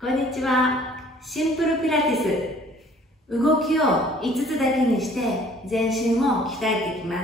こんにちは。シンプルピラティス。動きを5つだけにして全身を鍛えていきま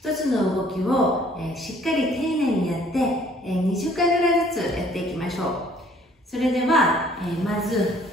す。1つの動きを、え、しっかり丁寧にやって、え、20回ぐらいずつやっていきましょう。それでは、え、まず、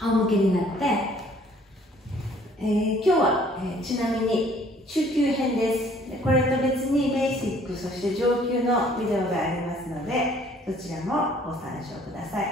仰向けになって、えー、今日は、え、ちなみに中級編です。これと別にベーシック、そして上級のビデオがありますので、どちらもご参照ください。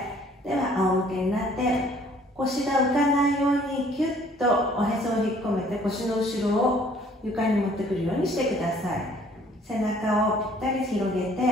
では、仰向けになって、腰が浮かないようにキュッとおへそを引っ込めて腰の後ろを床に持ってくるようにしてください。背中をぴったり広げて、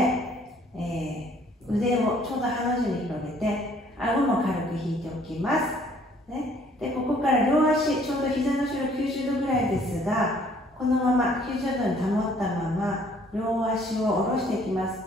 えー、腕をちょうどハの字に広げて、顎も軽く引いておきます。ね、で、ここから両足、ちょうど膝の後ろ90度ぐらいですが、このまま90度に保ったまま、両足を下ろしていきます。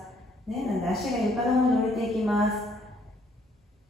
ね、なんで足が床の方に降りていきます。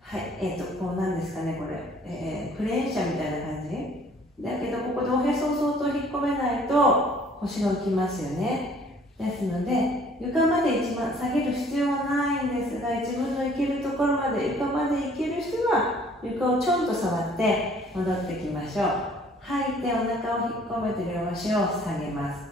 はい、えっ、ー、と、こうなんですかね、これ。えー、クレーン車みたいな感じ？だけど、ここでおへそを相当引っ込めないと、腰が浮きますよね。ですので、床まで一番下げる必要はないんですが、自分の行けるところまで、床まで行ける人は、床をちょんと触って戻ってきましょう。吐いてお腹を引っ込めて両足を下げます。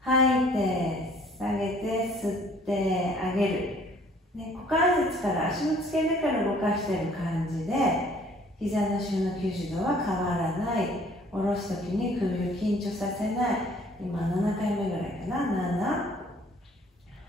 吐いて、下げて、吸ってあげる。ね、股関節から足の付け根から動かしている感じで、膝の後ろの90度は変わらない。下ろすときに首を緊張させない。今7回目ぐらいかな。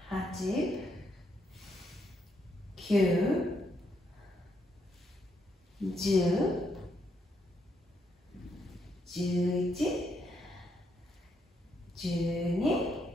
7、8、9、10、11、12、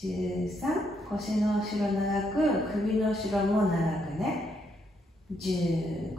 13腰の後ろ長く首の後ろも長くね。15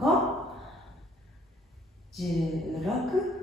16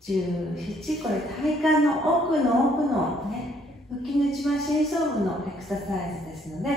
17これ体幹の奥の奥のね腹筋の一番深層部のエクササイズですので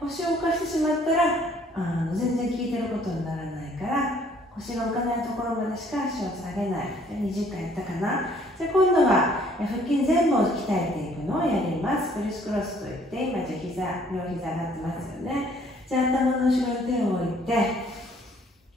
腰を浮かしてしまったらあの全然効いてることにならないから腰が浮かないところまでしか足を下げない。20回やったかな。じゃ今度は腹筋全部を鍛えていく。のをやります。クリスクロスといって、今じゃ膝、両膝上がってますよね。じゃあ頭の後ろに手を置いて、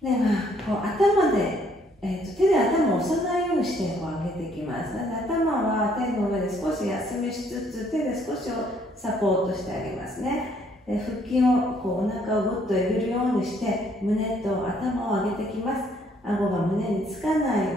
で、まあ、こう頭で、えーと、手で頭を押さないようにしてこう上げていきます。なので頭は手の上で少し休みしつつ、手で少しをサポートしてあげますね。で腹筋をこうお腹をぐっとえぐるようにして胸と頭を上げてきます顎が胸につかないよ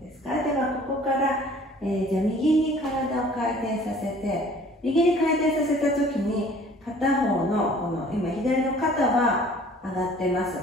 うにですか？ではここから、えー、じゃあ右に体を回転させて右に回転させた時に片方のこの今左の肩は上がってます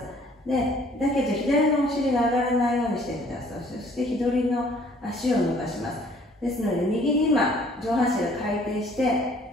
でだけど左のお尻が上がらないようにしてくださいそして左の足を伸ばしますですので右に今上半身が回転して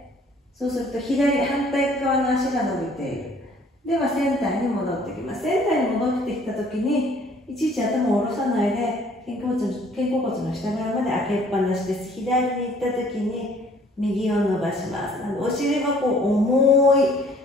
そうすると左、反対側の足が伸びている。では、センターに戻ってきます。センターに戻ってきたときに、いちいち頭を下ろさないで、肩甲骨の肩甲骨の下側まで開けっぱなしです。左に行ったときに、右を伸ばします。お尻がこう、重い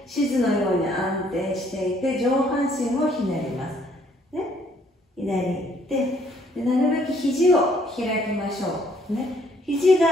地図のように安定していて、上半身をひねります。ね。左に行って、でなるべく肘を開きましょう。ね。肘が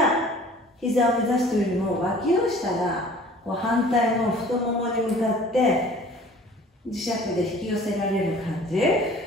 膝を目指すというよりも脇を下がこう反対の太ももに向かって磁石で引き寄せられる感じ。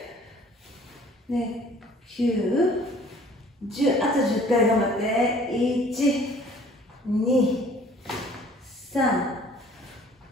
で、9、10、あと10回頑張って。1、2、3、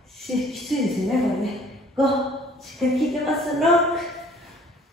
4、きついですね、これね。5、しっかり効いてます。6、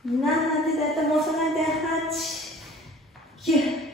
7、手で頭押さないで。8、9、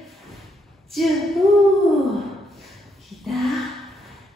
10、ふー。た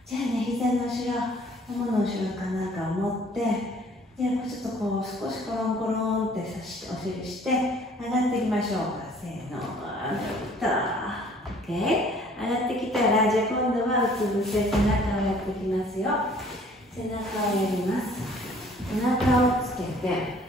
じゃあね膝の後ろももの後ろかなんか持ってじゃあちょっとこう少しコロンコロンってさしてお尻して上がっていきましょうかせーの。上がった OK 上がってきたらじゃあ今度はうつ伏せ背中をやっていきますよ。背中をやります。背中をつけて。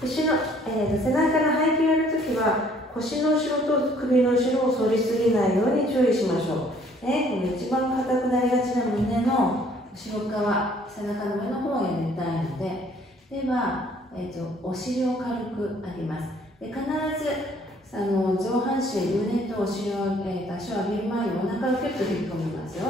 腰の、えー、背中の背筋をやるときは腰の後ろと首の後ろを反りすぎないように注意しましょう。ね、この一番硬くなりがちな胸の後ろ側、背中の上の方をやりたいので、では、えーと、お尻を軽く上げます。で必ずあの上半身、胸とお尻を、えー、足を上げる前にお腹をキュッと引っ込みますよ。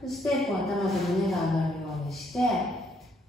そしてこう頭と胸が上がるようにして、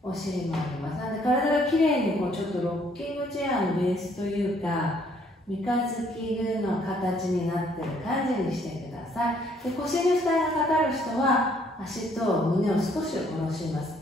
お尻もありますなので体がきれいにこうちょっとロッキングチェアのベースというか三日月の形になってる感じにしてくださいで腰に負担がかかる人は足と胸を少し下ろします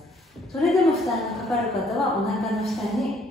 それでも負担がかかる方はお腹の下に、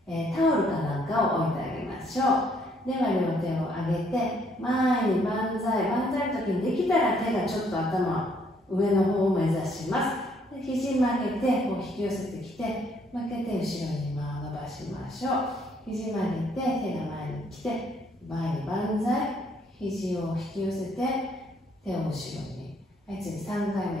えー、タオルかなんかを置いてあげましょう。では両手を上げて前に万歳万歳の時にできたら手がちょっと頭上の方を目指します。で肘曲げてこう引き寄せてきて負けて後ろに間を伸ばしましょう。肘曲げて手が前に来て前に万歳肘を引き寄せて手を後ろに。はい次3回目。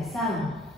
3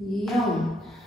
4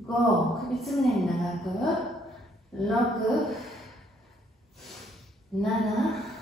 5首つむねに長く6 7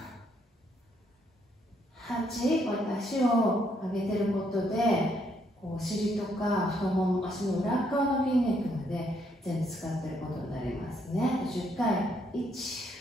8こうやって足を上げてることでこうお尻とか太もも足の裏側の筋肉まで全部使ってることになりますね10回1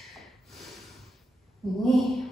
2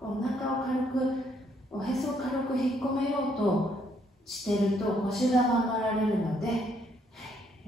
お腹を軽くおへそを軽く引っ込めようとしてると腰が守られるので、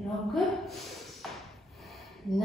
6、7、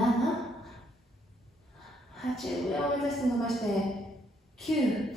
8、上を目指して伸ばして、9、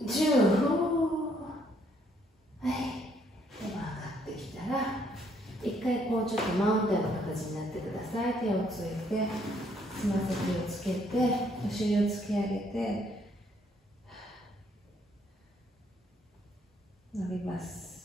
10、はい。では上がってきたら、一回こうちょっとマウンテンの形になってください。手をついて、つま先をつけて、お尻を突き上げて、伸びます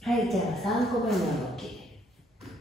はいじゃあ3個目の動き。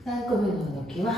3個目の動きは、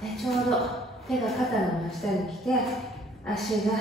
ね、ちょうど手が肩の真下に来て足が、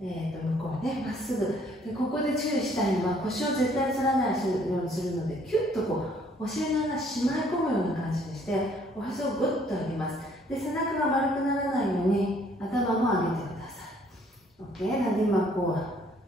えーと、向こうねまっすぐ。でここで注意したいのは腰を絶対反らないようにするのでキュッとこうお尻の穴しまい込むような感じにしておへそをぐっと上げます。で背中が丸くならないように頭も上げてください。OK なんで今こ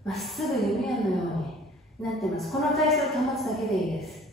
うまっすぐ弓矢のようになってます。この体勢を保つだけでいいです。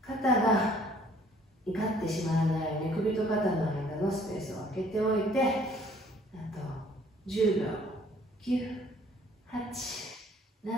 肩が怒ってしまわないように首と肩の間のスペースを空けておいてあと10秒9 8 7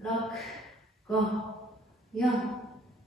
6 5 4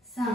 3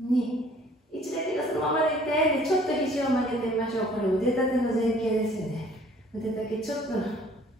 2 1で手がそのままでいてでちょっと肘を曲げてみましょう。これ腕立ての前傾ですよね。腕だけちょっと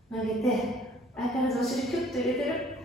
曲げて相変わらずお尻キュッと入れてる。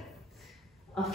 OK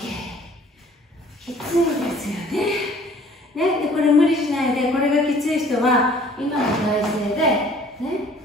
きついですよね。ね。でこれ無理しないでこれがきつい人は今の体勢でね。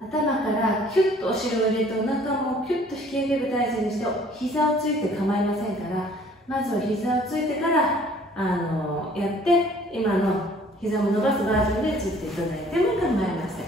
頭からキュッとお尻を入れてお腹もキュッと引き上げる体勢にして膝をついて構いませんからまずは膝をついてからあのやって今の膝も伸ばすバージョンでついていただいても構いません。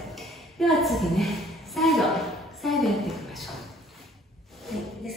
では次ね。サイドサイドやっていきましょう。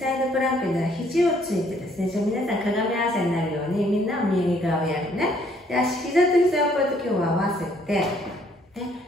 サイドプランクには肘をついてですね、じゃあ皆さん鏡合わせになるようにみんな右側をやるね。で、足、膝と膝をこうやって今日は合わせて、ね、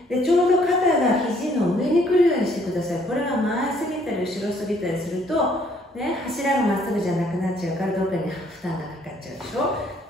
で、ちょうど肩が肘の上に来るようにしてください。これが前すぎたり後ろすぎたりすると、ね、柱がまっすぐじゃなくなっちゃうからどっかに負担がかかっちゃうでしょ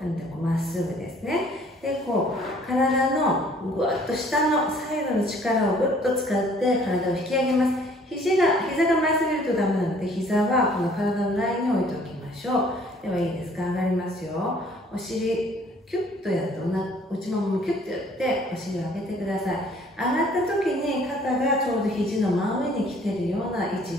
なので、こうまっすぐですね。で、こう、体のぐわっと下のサイドの力をぐっと使って体を引き上げます。肘が、膝が前すぎるとダメなので、膝はこの体のラインに置いておきましょう。では、いいですか上がりますよ。お尻、キュッとやって、おな内ももキュッとやって、お尻を上げてください。上がった時に肩がちょうど肘の真上に来てるような位置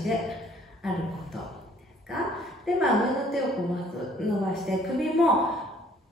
であることですかで、まあ、上の手をこうまず伸ばして、首も、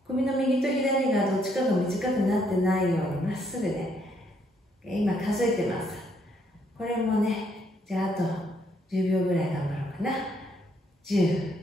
首の右と左がどっちかが短くなってないようにまっすぐね、今数えてます。これもね、じゃああと10秒ぐらい頑張ろうかな。10、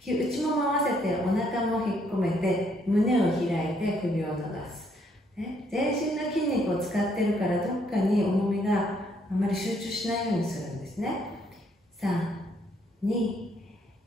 9、内もも合わせてお腹も引っ込めて、胸を開いて首を伸ばす。ね、全身の筋肉を使ってるからどっかに重みがあまり集中しないようにするんですね。3、2、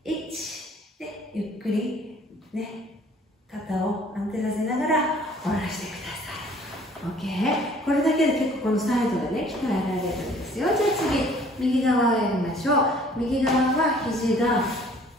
1で、ゆっくりね、肩を安定させながら終わらせてください。OK? これだけで結構このサイドがね、鍛えられるんですよ。じゃあ次、右側をやりましょう。右側は肘が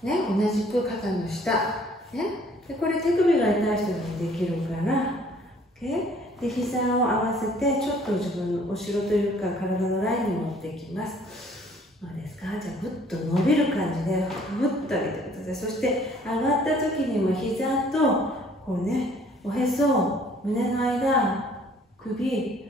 ね、同じく肩の下。ね。で、これ手首が痛い人にできるから、OK? で、膝を合わせて、ちょっと自分の後ろというか体のラインに持っていきます。どうですか？じゃあ、ぐっと伸びる感じで、ふっと上げてください。さいそして上がった時にも膝とこうねおへそ胸の間首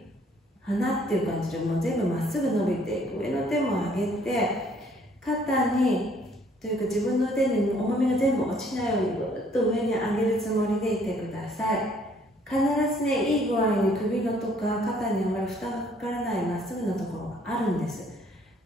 鼻っていう感じでもう全部まっすぐ伸びていく上の手も上げて肩にというか自分の手に重みが全部落ちないようにぐっと上に上げるつもりでいてください。必ずねいい具合に首のとか肩にあまり負担がかからないまっすぐなところがあるんです。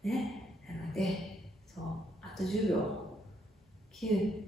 ね。なのでそうあと10秒9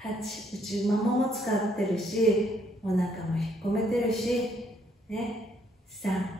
8内ももも使ってるしお腹も引っ込めてるしね。3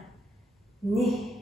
2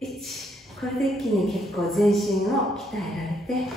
1これで一気に結構全身を鍛えられて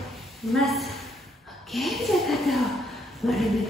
います。OK じゃあ肩を丸めて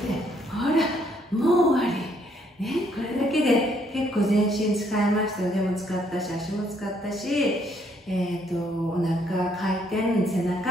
ほらもう終わり。ね、これだけで結構全身使いました。腕も使ったし足も使ったし、えーと、お腹回転背中、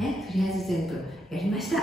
ね、とりあえず全部やりました。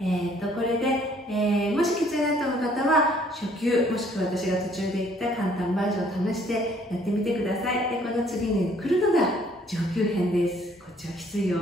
えーと、これで、えー、もしきついなと思う方は初級もしくは私が途中で言った簡単バージョンを試してやってみてください。でこの次に来るのが上級編です。こっちはきついよ。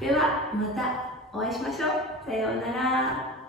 ではまたお会いしましょう。さようなら。